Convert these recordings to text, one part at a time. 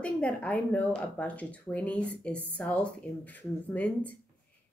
One thing that I know about your 20s is self improvement.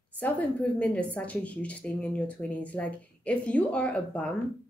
Self improvement is such a huge thing in your 20s. Like, if you are a bum,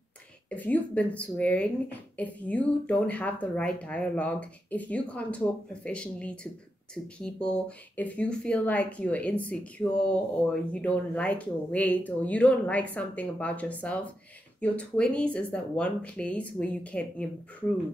if you've been swearing, if you don't have the right dialogue, if you can't talk professionally to to people, if you feel like you're insecure or you don't like your weight or you don't like something about yourself, your 20s is that one place where you can improve,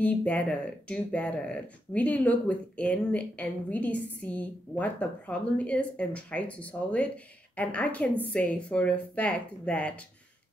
be better, do better, really look within and really see what the problem is and try to solve it. And I can say for a fact that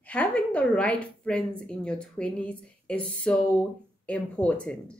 having the right friends in your 20s is so important.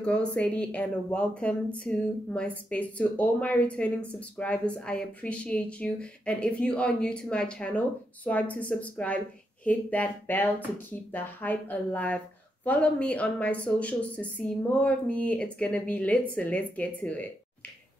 Your girl Sadie, and welcome to my space. To all my returning subscribers, I appreciate you. And if you are new to my channel, swipe to subscribe, hit that bell to keep the hype alive. Follow me on my socials to see more of me. It's gonna be lit, so let's get to it.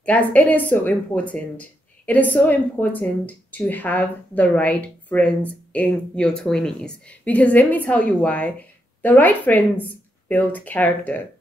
Guys, it is so important. It is so important to have the right friends in your 20s because let me tell you why. The right friends build character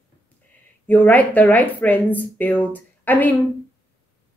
you're right the right friends build i mean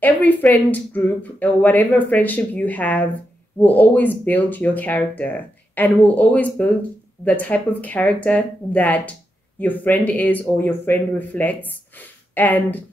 every friend group or whatever friendship you have will always build your character and will always build the type of character that your friend is or your friend reflects. And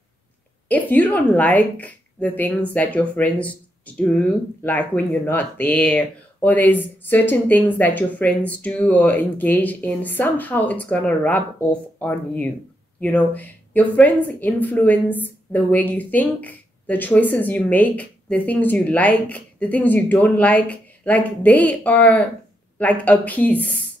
if you don't like the things that your friends do like when you're not there or there's certain things that your friends do or engage in somehow it's gonna rub off on you you know, your friends influence the way you think, the choices you make, the things you like, the things you don't like. Like they are like a piece,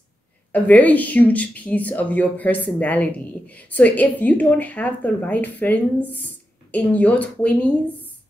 a very huge piece of your personality. So if you don't have the right friends in your 20s,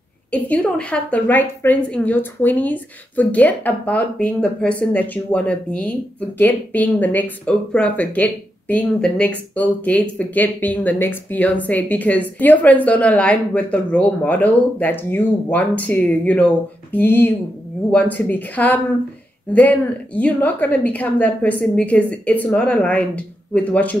if you don't have the right friends in your 20s, forget about being the person that you want to be. Forget being the next Oprah. Forget being the next Bill Gates, forget being the next Beyonce because your friends don't align with the role model that you want to, you know, be, you want to become, then you're not going to become that person because it's not aligned with what you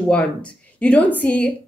want. You don't see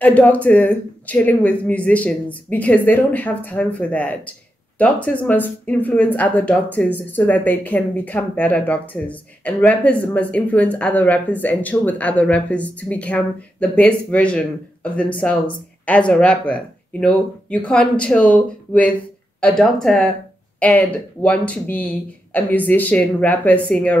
a doctor chilling with musicians because they don't have time for that. Doctors must influence other doctors so that they can become better doctors. And rappers must influence other rappers and chill with other rappers to become the best version of themselves as a rapper. You know, you can't chill with a doctor and want to be a musician, rapper, singer,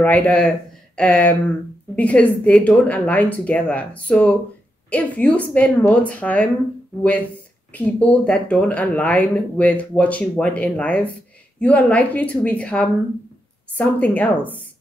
writer, um, because they don't align together. So if you spend more time with people that don't align with what you want in life, you are likely to become something else.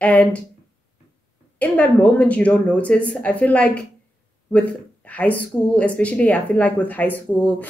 And in that moment, you don't notice. I feel like with high school, especially, I feel like with high school,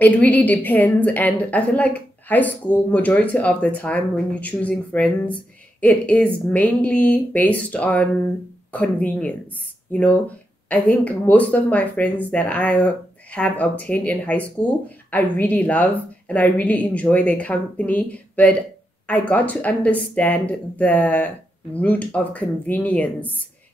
it really depends. And I feel like high school, majority of the time, when you're choosing friends, it is mainly based on convenience. You know, I think most of my friends that I have obtained in high school, I really love and I really enjoy their company. But I got to understand the root of convenience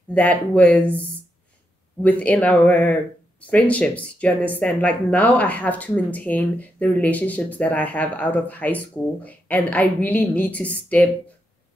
that was within our friendships. Do you understand? Like now I have to maintain the relationships that I have out of high school and I really need to step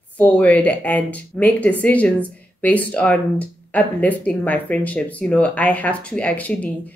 forward and make decisions based on uplifting my friendships. You know, I have to actually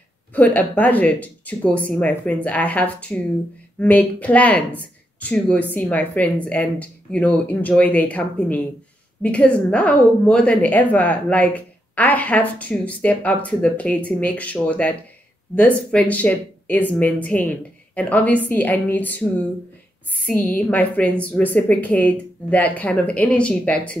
put a budget to go see my friends. I have to make plans to go see my friends and, you know, enjoy their company. Because now more than ever, like I have to step up to the plate to make sure that this friendship is maintained. And obviously I need to see my friends reciprocate that kind of energy back to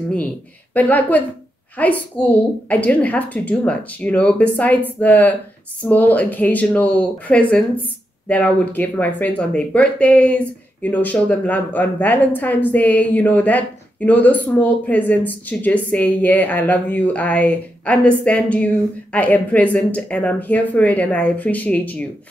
me. But like with high school, I didn't have to do much, you know, besides the small occasional presents that I would give my friends on their birthdays, you know, show them love on Valentine's Day, you know, that you know, those small presents to just say, yeah, I love you, I understand you, I am present, and I'm here for it, and I appreciate you.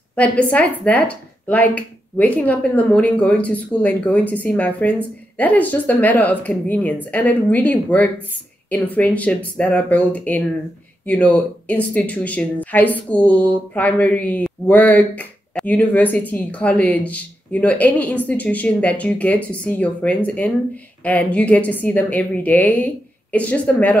But besides that, like waking up in the morning, going to school, and going to see my friends, that is just a matter of convenience. And it really works in friendships that are built in, you know, institutions, high school, primary, work, university, college, you know, any institution that you get to see your friends in and you get to see them every day. It's just a matter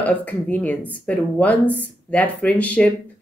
of convenience. But once that friendship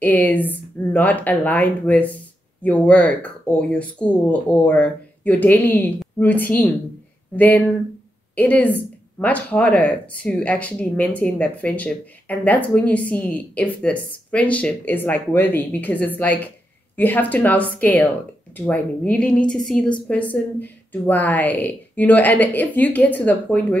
is not aligned with your work or your school or your daily routine, then it is much harder to actually maintain that friendship. And that's when you see if this friendship is like worthy because it's like you have to now scale. Do I really need to see this person? Do I, you know, and if you get to the point where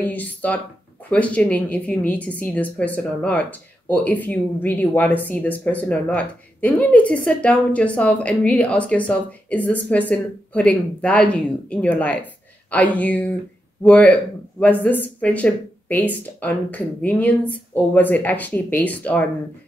you start questioning if you need to see this person or not, or if you really want to see this person or not, then you need to sit down with yourself and really ask yourself, is this person putting value in your life? Are you, were, was this friendship based on convenience or was it actually based on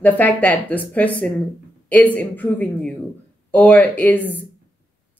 the fact that this person is improving you or is,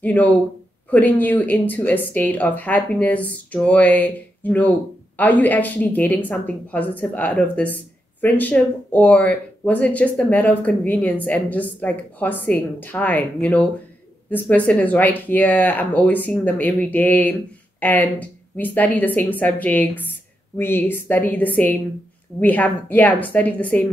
you know, putting you into a state of happiness, joy, you know, are you actually getting something positive out of this friendship or was it just a matter of convenience and just like passing time? You know this person is right here. I'm always seeing them every day and we study the same subjects. We study the same we have yeah we study the same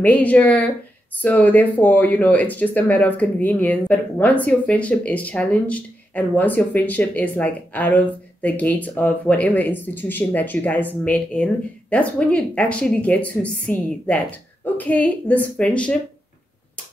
major. So therefore you know it's just a matter of convenience. But once your friendship is challenged and once your friendship is like out of the gates of whatever institution that you guys met in, that's when you actually get to see that, okay, this friendship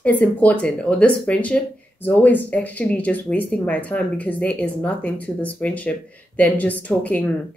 is important, or this friendship is always actually just wasting my time because there is nothing to this friendship than just talking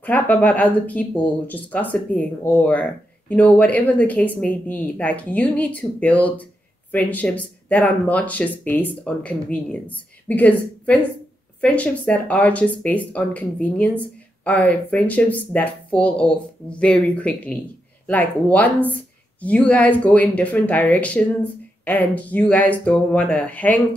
crap about other people, just gossiping, or, you know, whatever the case may be. Like, you need to build friendships that are not just based on convenience because friends friendships that are just based on convenience are friendships that fall off very quickly. Like once you guys go in different directions and you guys don't want to hang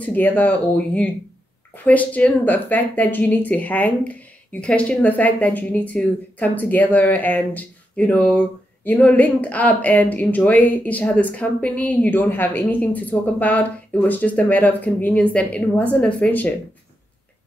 together or you question the fact that you need to hang, you question the fact that you need to come together and, you know, you know, link up and enjoy each other's company. You don't have anything to talk about. It was just a matter of convenience. Then it wasn't a friendship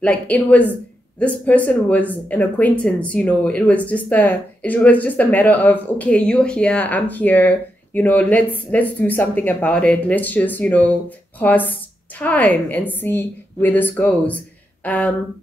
like it was this person was an acquaintance you know it was just a it was just a matter of okay you're here i'm here you know let's let's do something about it. Let's just you know pass time and see where this goes. Um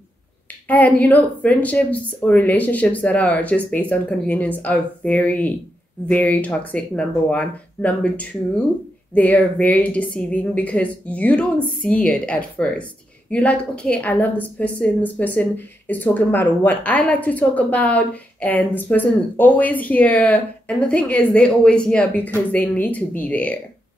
and you know friendships or relationships that are just based on convenience are very very toxic number one. Number two they are very deceiving because you don't see it at first you're like, okay, I love this person. This person is talking about what I like to talk about, and this person is always here. And the thing is, they're always here because they need to be there.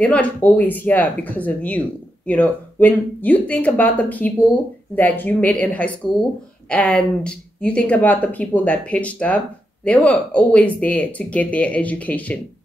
They're not always here because of you. You know, when you think about the people that you met in high school and you think about the people that pitched up, they were always there to get their education,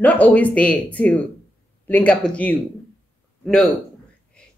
not always there to link up with you. No,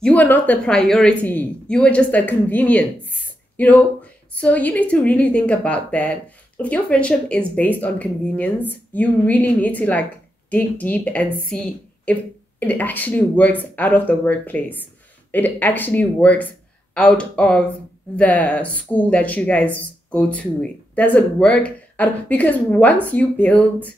you are not the priority. You are just a convenience, you know? So you need to really think about that. If your friendship is based on convenience, you really need to like dig deep and see if it actually works out of the workplace. It actually works out of the school that you guys go to. Does it work out because once you build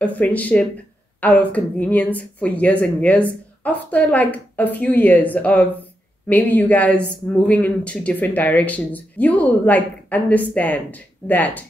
a friendship out of convenience for years and years, after like a few years of maybe you guys moving into different directions, you will like understand that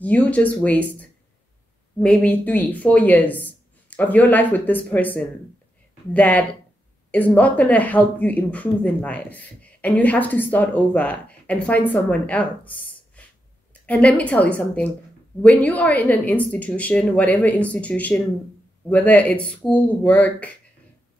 you just waste maybe three, four years of your life with this person that is not going to help you improve in life. And you have to start over and find someone else. And let me tell you something when you are in an institution, whatever institution, whether it's school, work,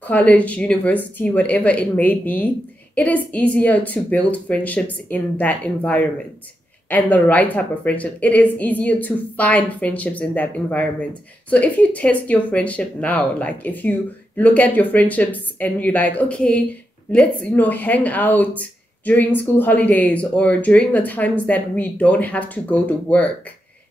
college, university, whatever it may be, it is easier to build friendships in that environment and the right type of friendship, it is easier to find friendships in that environment. So if you test your friendship now, like if you look at your friendships and you're like, okay, let's, you know, hang out during school holidays or during the times that we don't have to go to work,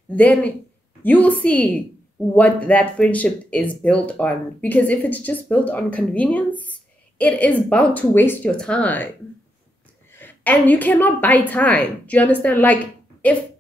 then you will see what that friendship is built on. Because if it's just built on convenience, it is bound to waste your time. And you cannot buy time. Do you understand? Like, if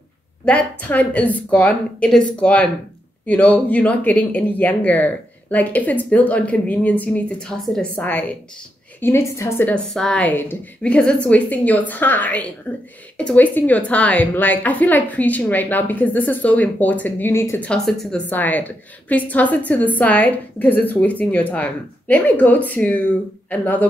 that time is gone, it is gone. You know, you're not getting any younger. Like, if it's built on convenience, you need to toss it aside you need to toss it aside because it's wasting your time. It's wasting your time. Like, I feel like preaching right now because this is so important. You need to toss it to the side. Please toss it to the side because it's wasting your time. Let me go to another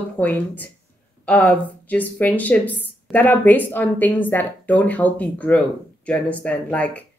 point of just friendships that are based on things that don't help you grow. Do you understand? Like,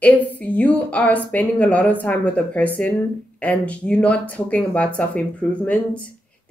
if you are spending a lot of time with a person and you're not talking about self improvement,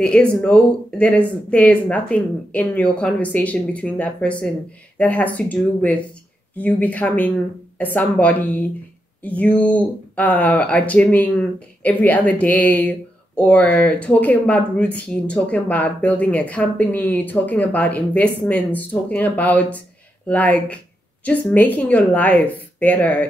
there is no there is there is nothing in your conversation between that person that has to do with you becoming a somebody you uh, are gymming every other day or talking about routine talking about building a company talking about investments talking about like just making your life better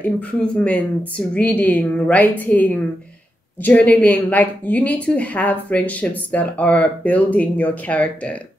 improvement reading writing journaling, like you need to have friendships that are building your character.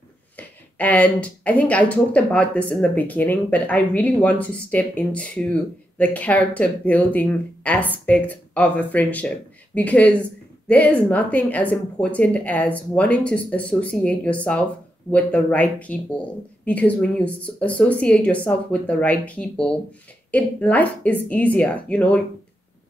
And I think I talked about this in the beginning, but I really want to step into the character building aspect of a friendship. Because there is nothing as important as wanting to associate yourself with the right people. Because when you associate yourself with the right people it life is easier you know.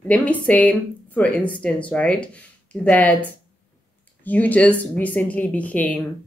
Let me say for instance, right, that you just recently became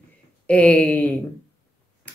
a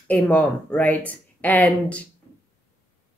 a mom, right? And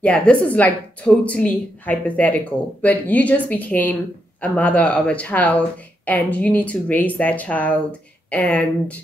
yeah, this is like totally hypothetical, but you just became a mother of a child and you need to raise that child and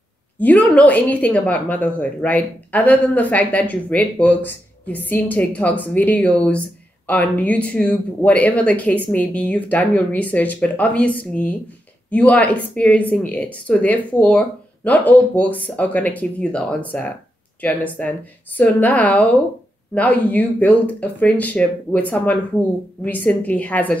you don't know anything about motherhood, right? Other than the fact that you've read books, you've seen TikToks, videos, on YouTube, whatever the case may be, you've done your research, but obviously you are experiencing it. So therefore, not all books are going to give you the answer. Do you understand? So now, now you build a friendship with someone who recently has a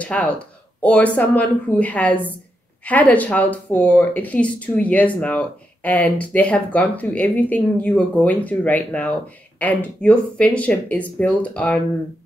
child or someone who has had a child for at least two years now and they have gone through everything you are going through right now and your friendship is built on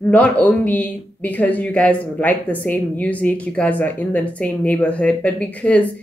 not only because you guys like the same music, you guys are in the same neighborhood, but because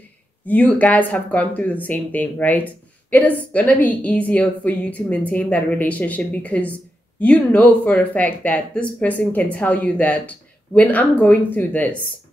you guys have gone through the same thing, right? It is gonna be easier for you to maintain that relationship because you know for a fact that this person can tell you that when I'm going through this,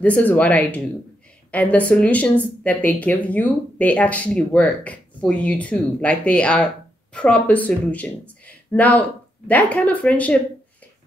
this is what I do. And the solutions that they give you, they actually work for you too. Like they are proper solutions. Now, that kind of friendship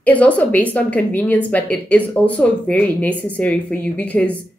is also based on convenience, but it is also very necessary for you because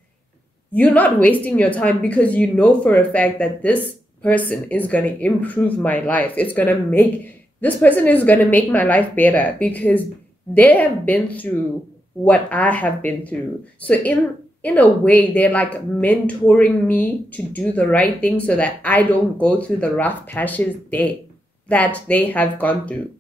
you're not wasting your time because you know for a fact that this person is going to improve my life. It's going to make this person is going to make my life better because they have been through what I have been through. So in in a way they're like mentoring me to do the right thing so that I don't go through the rough patches they that they have gone through,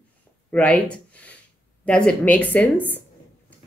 right? Does it make sense?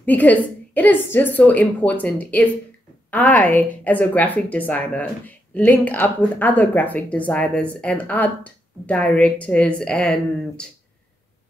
Because it is just so important if I, as a graphic designer, link up with other graphic designers and art directors and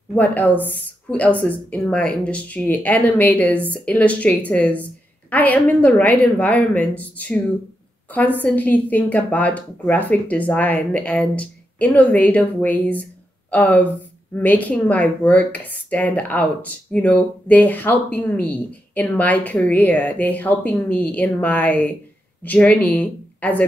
what else? Who else is in my industry? Animators, illustrators. I am in the right environment to constantly think about graphic design and innovative ways of making my work stand out. You know, they're helping me in my career, they're helping me in my journey as a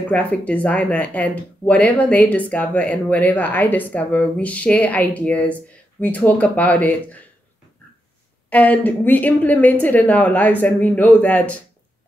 graphic designer. And whatever they discover and whatever I discover, we share ideas, we talk about it, and we implement it in our lives. And we know that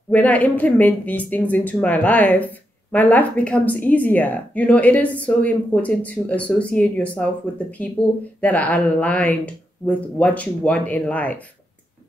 when I implement these things into my life, my life becomes easier. You know, it is so important to associate yourself with the people that are aligned with what you want in life.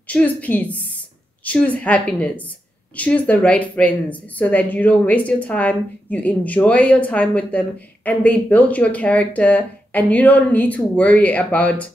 Choose peace, choose happiness, choose the right friends so that you don't waste your time, you enjoy your time with them, and they build your character, and you don't need to worry about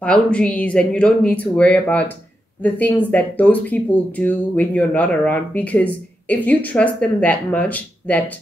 boundaries and you don't need to worry about the things that those people do when you're not around because if you trust them that much that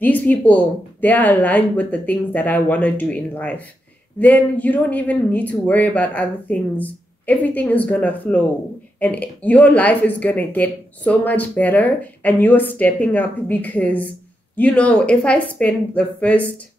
these people they are aligned with the things that I want to do in life then you don't even need to worry about other things. Everything is going to flow and your life is going to get so much better and you're stepping up because you know if I spend the first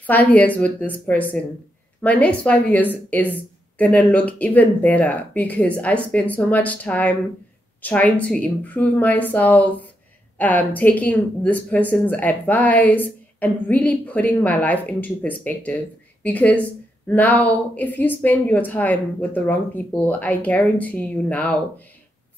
5 years with this person my next 5 years is gonna look even better because I spend so much time trying to improve myself, um, taking this person's advice, and really putting my life into perspective. Because now, if you spend your time with the wrong people, I guarantee you now,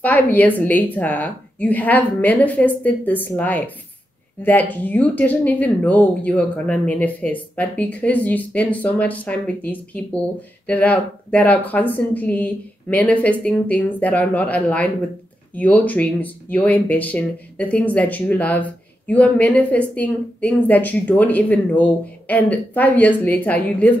five years later, you have manifested this life that you didn't even know you were gonna manifest but because you spend so much time with these people that are that are constantly manifesting things that are not aligned with your dreams your ambition the things that you love. You are manifesting things that you don't even know. And 5 years later you live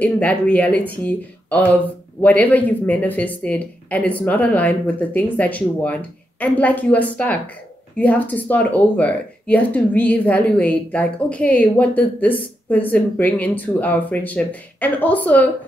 in that reality of whatever you've manifested and it's not aligned with the things that you want. And like you are stuck. You have to start over. You have to reevaluate like okay what did this person bring into our friendship? And also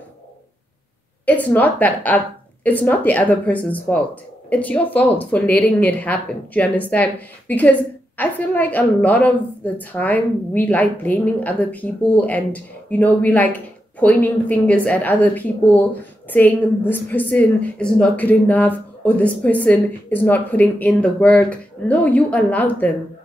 it's not that uh, it's not the other person's fault it's your fault for letting it happen do you understand because i feel like a lot of the time we like blaming other people and you know we like pointing fingers at other people saying this person is not good enough or this person is not putting in the work. No, you allowed them.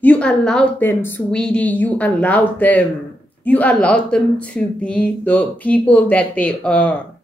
You allowed them, sweetie. You allowed them. You allowed them to be the people that they are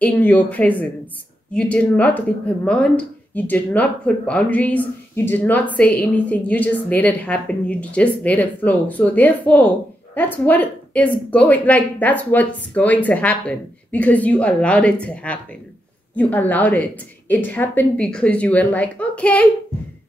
in your presence. You did not reprimand. You did not put boundaries. You did not say anything. You just let it happen. You just let it flow. So, therefore, that's what is going, like, that's what's going to happen because you allowed it to happen you allowed it. It happened because you were like, okay,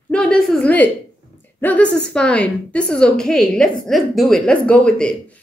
no, this is lit. No, this is fine. This is okay. Let's let's do it. Let's go with it.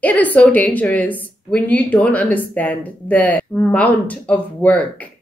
It is so dangerous when you don't understand the amount of work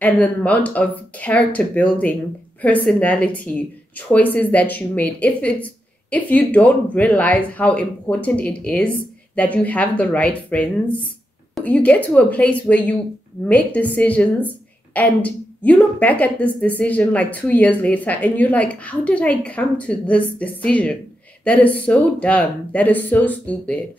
and the amount of character building, personality, choices that you made. If it's if you don't realize how important it is that you have the right friends, you get to a place where you make decisions and you look back at this decision like two years later and you're like, how did I come to this decision? That is so dumb. That is so stupid.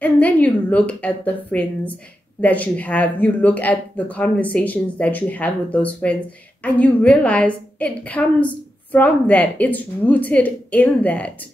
And then you look at the friends that you have, you look at the conversations that you have with those friends, and you realize it comes from that. It's rooted in that.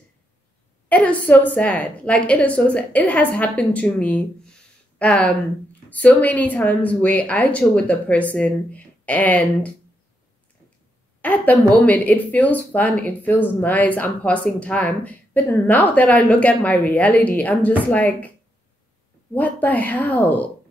It is so sad. Like, it is so sad. It has happened to me. Um, so many times where I chill with a person and at the moment it feels fun, it feels nice, I'm passing time. But now that I look at my reality, I'm just like, what the hell?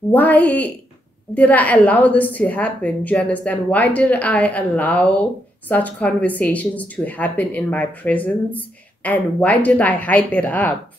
Why did I allow this to happen? Do you understand? Why did I allow such conversations to happen in my presence? And why did I hype it up?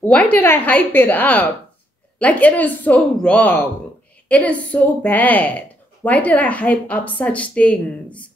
Why did I hype it up? Like it is so wrong. It is so bad. Why did I hype up such things?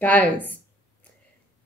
Guys,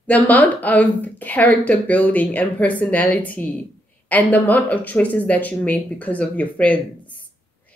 the amount of character building and personality and the amount of choices that you make because of your friends.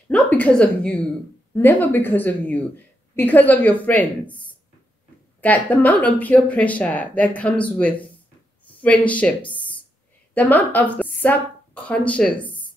Not because of you. Never because of you. Because of your friends. that the amount of peer pressure that comes with friendships. The amount of the subconscious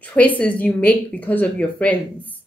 choices you make because of your friends.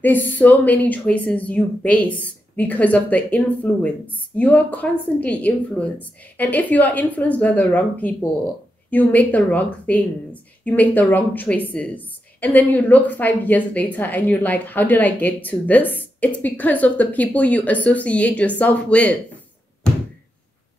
There's so many choices you base because of the influence. You are constantly influenced. And if you are influenced by the wrong people, you make the wrong things, you make the wrong choices. and then you look five years later and you're like, how did I get to this? It's because of the people you associate yourself with.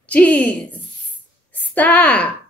Jeez. Stop.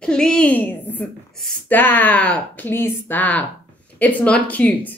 Please. Stop. Please stop. It's not cute.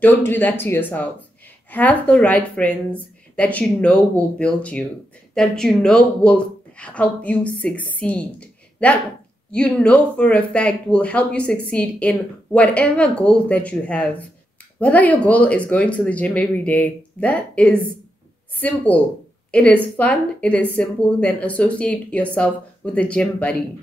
Don't do that to yourself. Have the right friends that you know will build you, that you know will help you succeed, that you know for a fact will help you succeed in whatever goal that you have. Whether your goal is going to the gym every day, that is simple. It is fun, it is simple, then associate yourself with a gym buddy.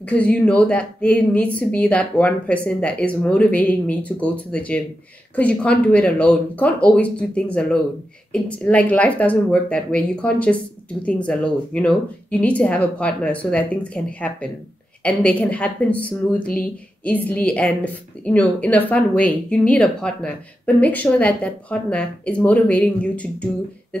Because you know that there needs to be that one person that is motivating me to go to the gym. Because you can't do it alone. You can't always do things alone. It like life doesn't work that way. You can't just do things alone you know? You need to have a partner so that things can happen. And they can happen smoothly easily and you know in a fun way. You need a partner. But make sure that that partner is motivating you to do the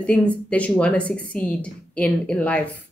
things that you want to succeed in in life.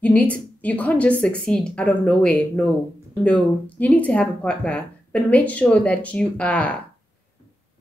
You need you can't just succeed out of nowhere no no. You need to have a partner but make sure that you are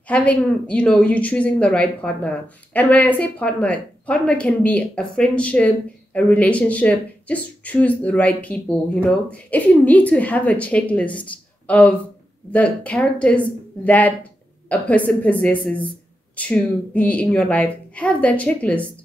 having you know you choosing the right partner. And when i say partner partner can be a friendship a relationship just choose the right people you know. If you need to have a checklist of the characters that a person possesses to be in your life have that checklist.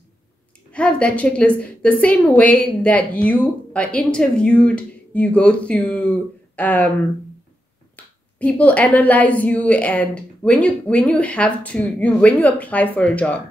Have that checklist the same way that you are interviewed, you go through um, people analyze you and when you when you have to you when you apply for a job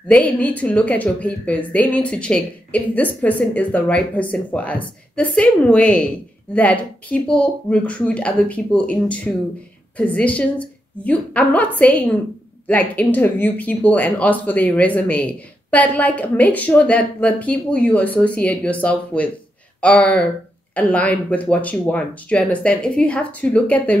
they need to look at your papers. They need to check if this person is the right person for us. The same way that people recruit other people into positions you i'm not saying like interview people and ask for their resume but like make sure that the people you associate yourself with are aligned with what you want. Do you understand? If you have to look at the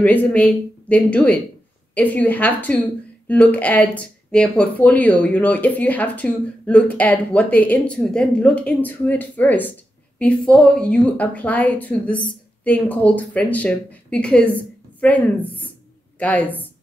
resume, then do it. If you have to look at their portfolio, you know, if you have to look at what they're into, then look into it first before you apply to this thing called friendship because friends, guys,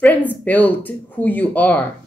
friends build who you are.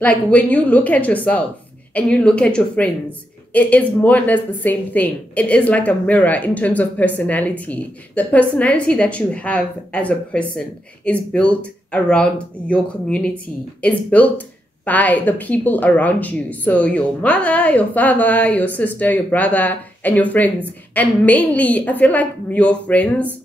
Like when you look at yourself and you look at your friends, it is more or less the same thing. It is like a mirror in terms of personality. The personality that you have as a person is built around your community, is built by the people around you. So your mother, your father, your sister, your brother, and your friends. And mainly, I feel like your friends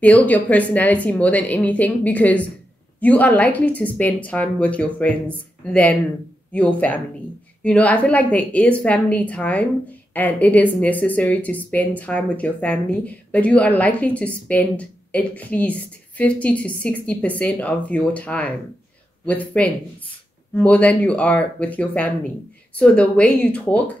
build your personality more than anything because you are likely to spend time with your friends than your family. You know, I feel like there is family time and it is necessary to spend time with your family, but you are likely to spend at least 50 to 60% of your time with friends more than you are with your family. So the way you talk,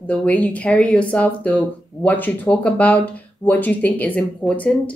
the way you carry yourself, the what you talk about, what you think is important,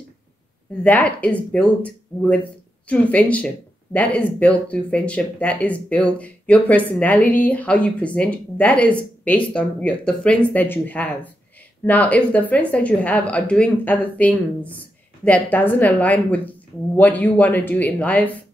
that is built with through friendship that is built through friendship. That is built your personality how you present that is based on your, the friends that you have. Now if the friends that you have are doing other things that doesn't align with what you want to do in life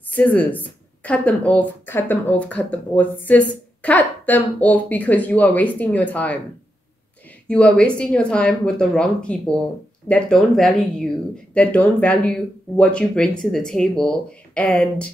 scissors cut them off cut them off cut them off. Sis cut them off because you are wasting your time. You are wasting your time with the wrong people that don't value you, that don't value what you bring to the table, and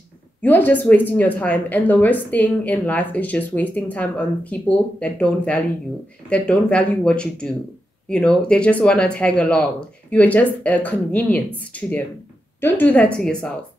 you are just wasting your time. And the worst thing in life is just wasting time on people that don't value you, that don't value what you do. You know, they just want to tag along. You are just a convenience to them. Don't do that to yourself.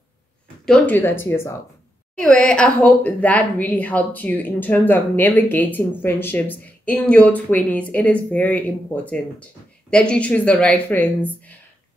Don't do that to yourself. Anyway, I hope that really helped you in terms of navigating friendships in your 20s. It is very important that you choose the right friends.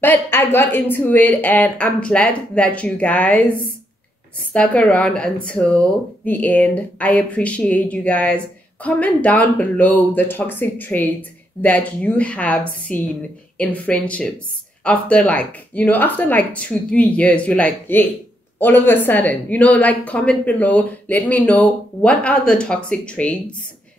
But I got into it and I'm glad that you guys stuck around until the end. I appreciate you guys. Comment down below the toxic traits that you have seen in friendships after like, you know, after like two, three years, you're like, hey, all of a sudden, you know, like comment below, let me know what are the toxic traits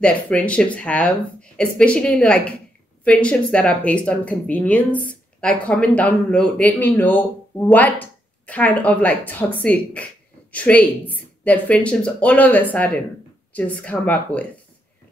that friendships have, especially like friendships that are based on convenience like comment down below let me know what kind of like toxic traits that friendships all of a sudden just come up with.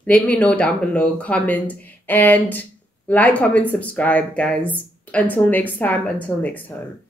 Let me know down below comment and like comment subscribe guys. Until next time until next time